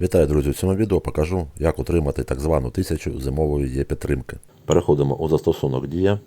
Вітаю, друзі! У цьому відео покажу, як отримати так звану тисячу зимової є підтримки. Переходимо у застосунок Дія.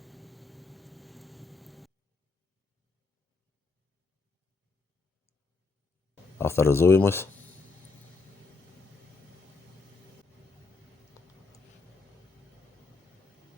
Авторизуємось.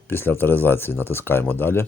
Після авторизації натискаємо Далі.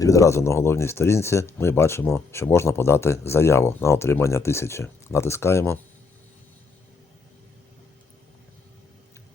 І відразу на головній сторінці ми бачимо, що можна подати заяву на отримання тисячі. Натискаємо.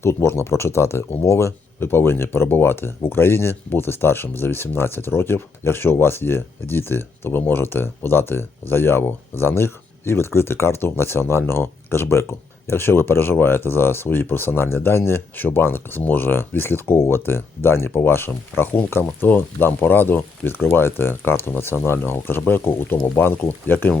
Тут можна прочитати умови. Ви повинні перебувати в Україні, бути старшим за 18 років. Якщо у вас є діти, то ви можете подати заяву за них і відкрити карту національного кешбеку. Якщо ви переживаєте за свої персональні дані, що банк зможе відслідковувати дані по вашим рахункам, то дам пораду, відкривайте карту національного кешбеку у тому банку, яким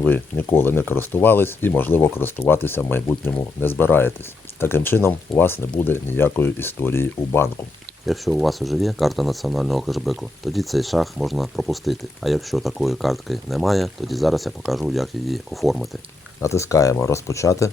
ви ніколи не користувались і, можливо, користуватися в майбутньому не збираєтесь. Таким чином, у вас не буде ніякої історії у банку. Якщо у вас вже є карта національного кешбеку, тоді цей шаг можна пропустити. А якщо такої картки немає, тоді зараз я покажу, як її оформити. Натискаємо Розпочати.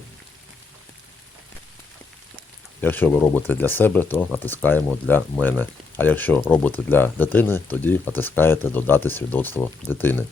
Якщо ви робите для себе, то натискаємо для мене. А якщо робите для дитини, тоді натискаєте Додати свідоцтво дитини.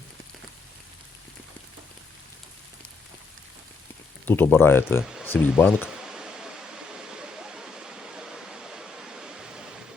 Тут обираєте свій банк.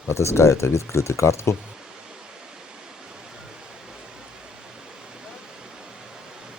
Натискаєте Відкрити картку.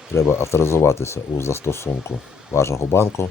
Треба авторизуватися у застосунку вашого банку.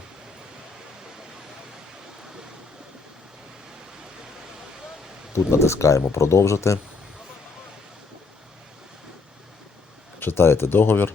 Тут натискаємо Продовжити. Читаєте договір.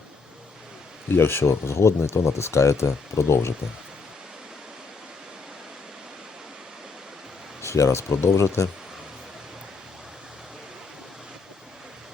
І якщо згодний, то натискаєте Продовжити. Ще раз продовжити.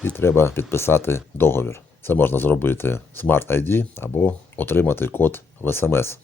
І треба підписати договір. Це можна зробити Smart ID або отримати код в SMS.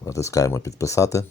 Натискаємо Підписати.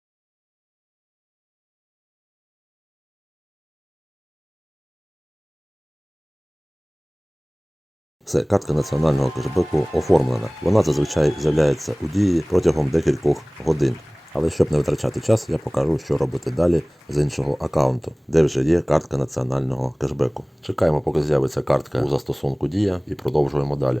Все, картка національного кешбеку оформлена. Вона зазвичай з'являється у дії протягом декількох годин. Але щоб не витрачати час, я покажу, що робити далі з іншого аккаунту, де вже є картка національного кешбеку. Чекаємо, поки з'явиться картка у застосунку Дія і продовжуємо далі.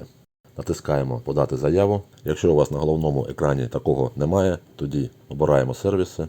Натискаємо Подати заяву. Якщо у вас на головному екрані такого немає, тоді обираємо сервіси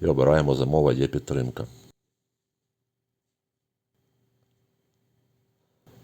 і обираємо Зимова є підтримка.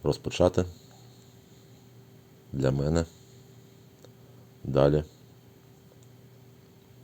Розпочати. Для мене. Далі.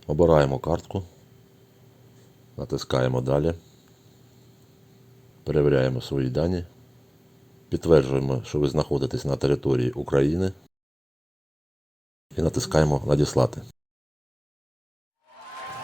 Обираємо картку. Натискаємо далі. Перевіряємо свої дані. Підтверджуємо, що ви знаходитесь на території України. І натискаємо Надіслати.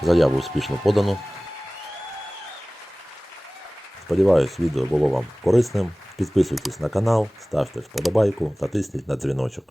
Заяву успішно подано. Сподіваюсь, відео було вам корисним. Підписуйтесь на канал, ставте вподобайку та тисніть на дзвіночок.